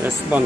เรสบอน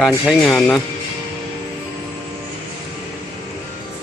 การใช้งานนะ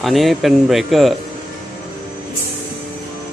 อันนี้เป็นเบรกเกอร์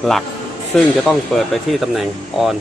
หลักซึ่งจะต้องเปิดไปที่ตำแหน่งออน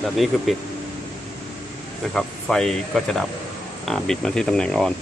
แบบนี้คือปิดนะครับ ไฟก็จะดับ อ่า บิดมาที่ตำแหน่งออน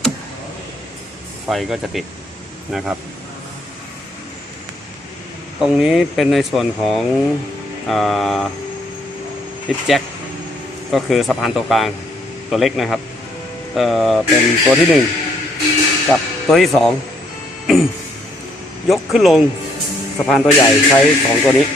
ไฟก็จะติดนะครับ ตรงนี้เป็นในส่วนของลิฟแจ็คก็คือสะพานตัวกลางตัวเล็กนะครับเอ่อเป็นตัวที่หนึ่งกับตัวที่สองยกขึ้นลงสะพานตัวใหญ่ใช้สองตัวนี้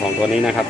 สองตัวนี้นะครับ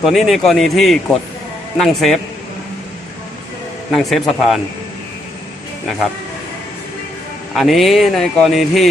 ตัวนี้ในกรณีที่กดนั่งเซฟ นั่งเซฟสะพานนะครับ อันนี้ในกรณีที่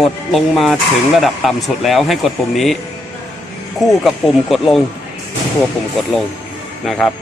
กดลงมาถึงระดับต่ำสุดแล้วให้กดปุ่มนี้ คู่กับปุ่มกดลงคู่กับปุ่มกดลงนะครับ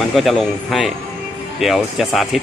มันก็จะลงให้เดี๋ยวจะสาธิต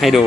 ให้ดู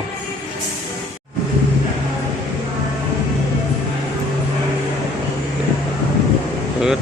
ปึ๊ด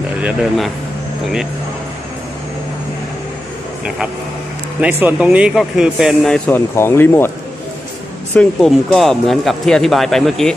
เดี๋ยวจะเดินมาตรงนี้นะครับ ในส่วนตรงนี้ก็คือเป็นในส่วนของรีโมทซึ่งปุ่มก็เหมือนกับที่อธิบายไปเมื่อกี้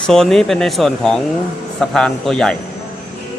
โซนนี้เป็นในส่วนของสะพานตัวใหญ่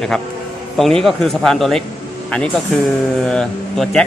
นะครับ ตรงนี้ก็คือสะพานตัวเล็ก อันนี้ก็คือตัวแจ็ค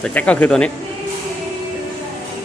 ตัวแจ็คก็คือตัวนี้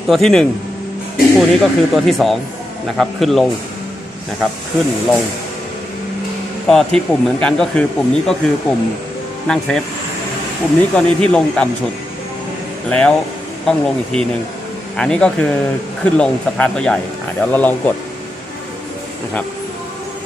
ตัวที่หนึ่งคู่นี้ก็คือตัวที่สองนะครับขึ้นลงนะครับขึ้นลง ก็ที่ปุ่มเหมือนกันก็คือปุ่มนี้ก็คือปุ่มนั่งเซฟ ปุ่มนี้กรณีที่ลงต่ำสุด แล้วต้องลงอีกทีหนึ่งอันนี้ก็คือขึ้นลงสะพานตัวใหญ่เดี๋ยวเราลองกดนะครับ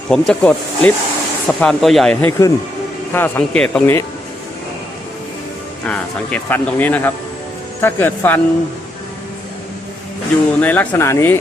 ผมจะกดลิฟต์สะพานตัวใหญ่ให้ขึ้น ถ้าสังเกตตรงนี้อ่าสังเกตฟันตรงนี้นะครับ ถ้าเกิดฟันอยู่ในลักษณะนี้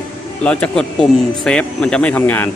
เราจะกดปุ่มเซฟมันจะไม่ทำงาน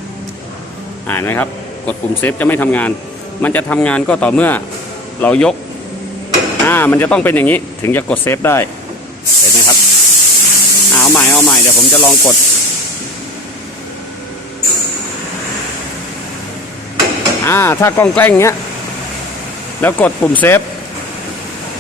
อ่านไหมครับ กดปุ่มเซฟจะไม่ทำงาน มันจะทำงานก็ต่อเมื่อเรายก อ่ามันจะต้องเป็นอย่างนี้ถึงจะกดเซฟได้เห็นไหมครับเอาใหม่เอาใหม่เดี๋ยวผมจะลองกดอ่าถ้ากล้องแกล้งเงี้ยแล้วกดปุ่มเซฟ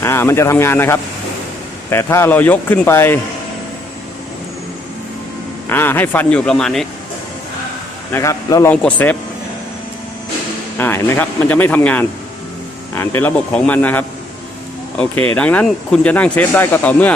อ่ามันจะทำงานนะครับ แต่ถ้าเรายกขึ้นไปอ่าให้ฟันอยู่ประมาณนี้นะครับ แล้วลองกดเซฟอ่าเห็นไหมครับ มันจะไม่ทำงานอ่านเป็นระบบของมันนะครับ โอเค ดังนั้นคุณจะนั่งเซฟได้ก็ต่อเมื่อ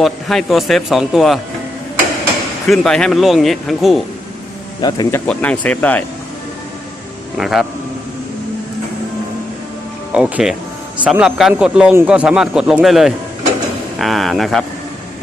กดให้ตัวเซฟสองตัว ขึ้นไปให้มันล่วงอย่างนี้ ทั้งคู่ แล้วถึงจะกดนั่งเซฟได้นะครับโอเคสำหรับการกดลงก็สามารถกดลงได้เลยอ่านะครับ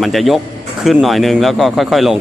มันจะยกขึ้นหน่อยนึงแล้วก็ค่อยๆลง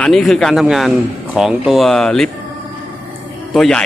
อันนี้คือการทำงานของตัวลิฟต์ตัวใหญ่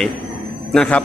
นะครับ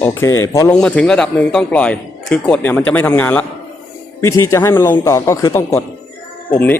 โอเค พอลงมาถึงระดับหนึ่งต้องปล่อย คือกดเนี่ยมันจะไม่ทำงานละ วิธีจะให้มันลงต่อก็คือต้องกดปุ่มนี้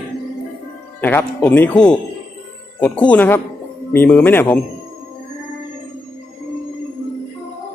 นะครับปุ่มนี้คู่ กดคู่นะครับ มีมือไหมเนี่ยผม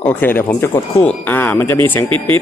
โอเค เดี๋ยวผมจะกดคู่ อ่า มันจะมีเสียงปิดปิด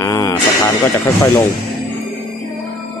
อ่าสะพานก็จะค่อยๆลง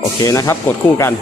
โอเคนะครับ กดคู่กัน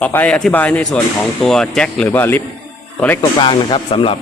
ต่อไปอธิบายในส่วนของตัวแจ็คหรือว่าลิฟต์ตัวเล็กตัวกลางนะครับสำหรับ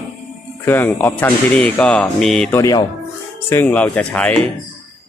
เครื่องออปชันที่นี่ก็มีตัวเดียว ซึ่งเราจะใช้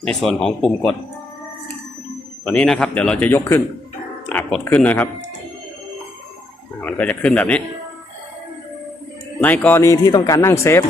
ในส่วนของปุ่มกด ตัวนี้นะครับ เดี๋ยวเราจะยกขึ้นกดขึ้นนะครับ มันก็จะขึ้นแบบนี้ ในกรณีที่ต้องการนั่งเซฟ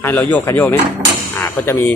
ให้เราโยกขยโยกนี้ก็จะมี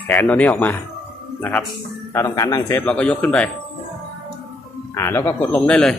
แขนตัวนี้ออกมานะครับ ถ้าต้องการนั่งเซฟเราก็ยกขึ้นไปอ่าแล้วก็กดลงได้เลย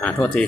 อ่าโทษที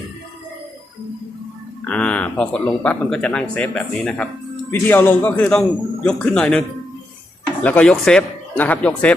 อ่าพอกดลงปั๊บมันก็จะนั่งเซฟแบบนี้นะครับ วิธีเอาลงก็คือต้องยกขึ้นหน่อยนึงแล้วก็ยกเซฟนะครับ ยกเซฟ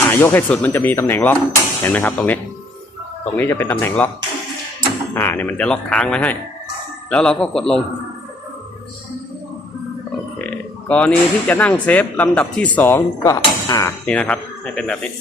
อ่ายกให้สุดมันจะมีตำแหน่งล็อกเห็นไหมครับ ตรงนี้ ตรงนี้จะเป็นตำแหน่งล็อก อ่าเนี่ยมันจะล็อกค้างไว้ให้ แล้วเราก็กดลงโอเคกรณีที่จะนั่งเซฟลำดับที่สองก็อ่านี่นะครับ ให้เป็นแบบนี้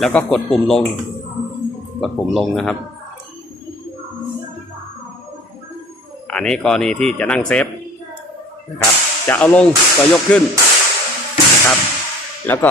แล้วก็กดปุ่มลง กดปุ่มลงนะครับ อันนี้กรณีที่จะนั่งเซฟนะครับ จะเอาลงก็ยกขึ้นนะครับ แล้วก็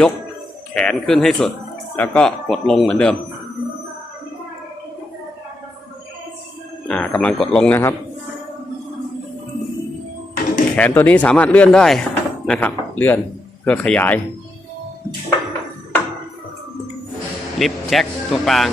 ยกแขนขึ้นให้สุด แล้วก็กดลงเหมือนเดิม อ่ากำลังกดลงนะครับ แขนตัวนี้สามารถเลื่อนได้นะครับ เลื่อนเพื่อขยาย ลิฟต์แจ็คตัวกลาง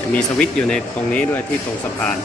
จะมีสวิตช์อยู่ในตรงนี้ด้วยที่ตรงสะพาน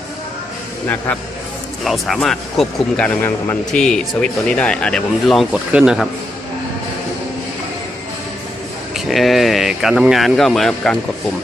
นะครับ เราสามารถควบคุมการทำงานของมันที่สวิตช์ตัวนี้ได้อะเดี๋ยวผมลองกดขึ้นนะครับโอเคการทำงานก็เหมือนกับการกดปุ่ม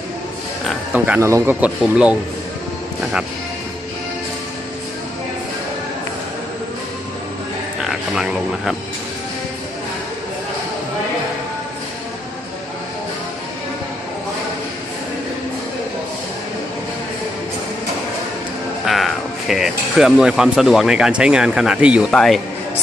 อะต้องการลงก็กดปุ่มลงนะครับกำลังลงนะครับ เคเพื่ออำนวยความสะดวกในการใช้งานขณะที่อยู่ใต้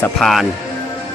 สะพาน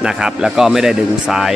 นะครับ แล้วก็ไม่ได้ดึงสาย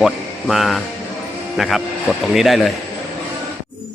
กดมานะครับ กดตรงนี้ได้เลย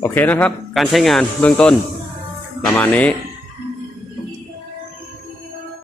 โอเคนะครับ การใช้งานเบื้องต้นประมาณนี้